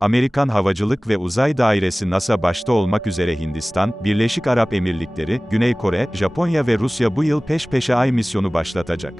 Amerikan Havacılık ve Uzay Dairesi NASA başta olmak üzere Hindistan, Birleşik Arap Emirlikleri, Güney Kore, Japonya ve Rusya bu yıl peş peşe Ay misyonu başlatacak.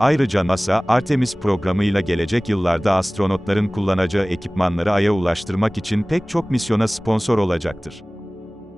Ayrıca NASA, Artemis programıyla gelecek yıllarda astronotların kullanacağı ekipmanları Ay'a ulaştırmak için pek çok misyona sponsor olacaktır.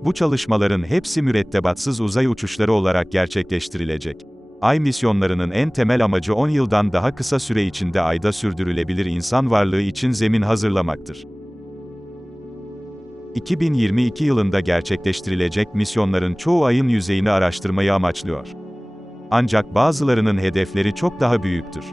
Bu çalışmaların hepsi mürettebatsız uzay uçuşları olarak gerçekleştirilecek. Ay misyonlarının en temel amacı 10 yıldan daha kısa süre içinde Ay'da sürdürülebilir insan varlığı için zemin hazırlamaktır. 2022 yılında gerçekleştirilecek misyonların çoğu Ay'ın yüzeyini araştırmayı amaçlıyor. Ancak bazılarının hedefleri çok daha büyüktür.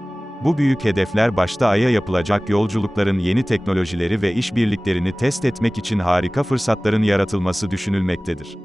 Bu büyük hedefler başta Ay'a yapılacak yolculukların yeni teknolojileri ve işbirliklerini test etmek için harika fırsatların yaratılması düşünülmektedir.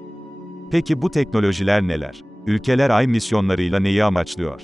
Peki bu teknolojiler neler? Ülkeler Ay misyonlarıyla neyi amaçlıyor?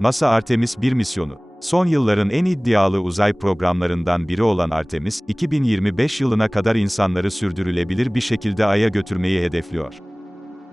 NASA Artemis 1 misyonu Son yılların en iddialı uzay programlarından biri olan Artemis, 2025 yılına kadar insanları sürdürülebilir bir şekilde Ay'a götürmeyi hedefliyor.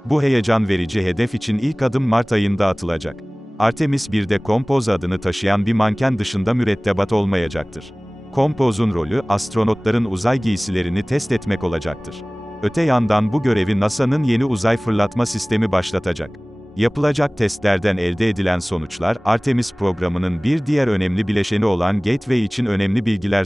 Bu heyecan verici hedef için ilk adım Mart ayında atılacak. Artemis 1'de kompoz adını taşıyan bir manken dışında mürettebat olmayacaktır. Kompozun rolü, astronotların uzay giysilerini test etmek olacaktır. Öte yandan bu görevi NASA'nın yeni uzay fırlatma sistemi başlatacak. Yapılacak testlerden elde edilen sonuçlar, Artemis programının bir diğer önemli bileşeni olan Gateway için önemli bilgiler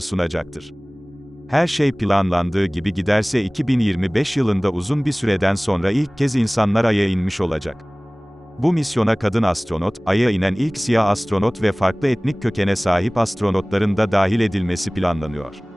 sunacaktır. Her şey planlandığı gibi giderse 2025 yılında uzun bir süreden sonra ilk kez insanlar Ay'a inmiş olacak. Bu misyona kadın astronot, Ay'a inen ilk siyah astronot ve farklı etnik kökene sahip astronotların da dahil edilmesi planlanıyor.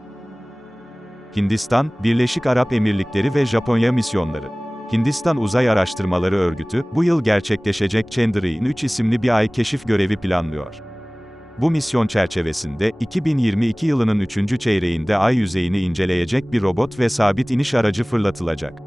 Hindistan, Birleşik Arap Emirlikleri ve Japonya misyonları. Hindistan Uzay Araştırmaları Örgütü, bu yıl gerçekleşecek Chandrayaan 3 isimli bir ay keşif görevi planlıyor. Bu misyon çerçevesinde, 2022 yılının 3. çeyreğinde ay yüzeyini inceleyecek bir robot ve sabit iniş aracı fırlatılacak.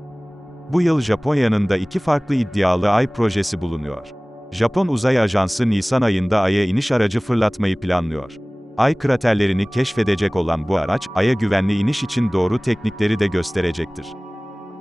Bu yıl Japonya'nın da iki farklı iddialı ay projesi bulunuyor. Japon Uzay Ajansı Nisan ayında Ay'a iniş aracı fırlatmayı planlıyor. Ay kraterlerini keşfedecek olan bu araç, Ay'a güvenli iniş için doğru teknikleri de gösterecektir.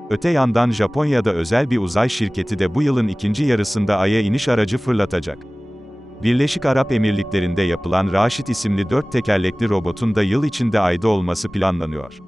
Öte yandan Japonya'da özel bir uzay şirketi de bu yılın ikinci yarısında Ay'a iniş aracı fırlatacak. Birleşik Arap Emirlikleri'nde yapılan Raşit isimli dört tekerlekli robotun da yıl içinde Ay'da olması planlanıyor.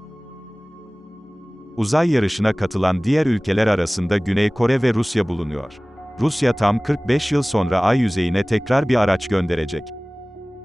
Uzay yarışına katılan diğer ülkeler arasında Güney Kore ve Rusya bulunuyor. Rusya tam 45 yıl sonra Ay yüzeyine tekrar bir araç gönderecek.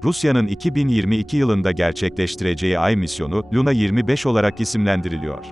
Rusya'nın 2022 yılında gerçekleştireceği Ay misyonu, Luna 25 olarak isimlendiriliyor.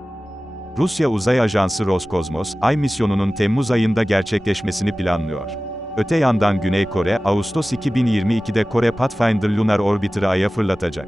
Rusya Uzay Ajansı Roskosmos, Ay misyonunun Temmuz ayında gerçekleşmesini planlıyor. Öte yandan Güney Kore, Ağustos 2022'de Kore Pathfinder Lunar Orbiter'ı Ay'a fırlatacak.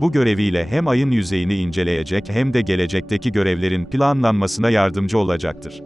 Bu göreviyle hem Ay'ın yüzeyini inceleyecek hem de gelecekteki görevlerin planlanmasına yardımcı olacaktır.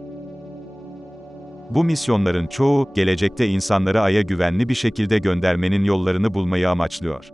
Bu misyonların çoğu, gelecekte insanları Ay'a güvenli bir şekilde göndermenin yollarını bulmayı amaçlıyor.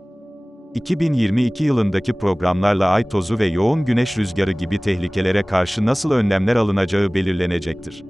2022 yılındaki programlarla ay tozu ve yoğun güneş rüzgarı gibi tehlikelere karşı nasıl önlemler alınacağı belirlenecektir.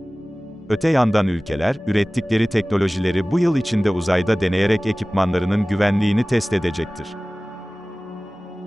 Öte yandan ülkeler, ürettikleri teknolojileri bu yıl içinde uzayda deneyerek ekipmanlarının güvenliğini test edecektir.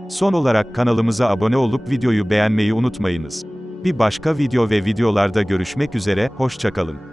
Son olarak kanalımıza abone olup videoyu beğenmeyi unutmayınız. Bir başka video ve videolarda görüşmek üzere, hoşçakalın.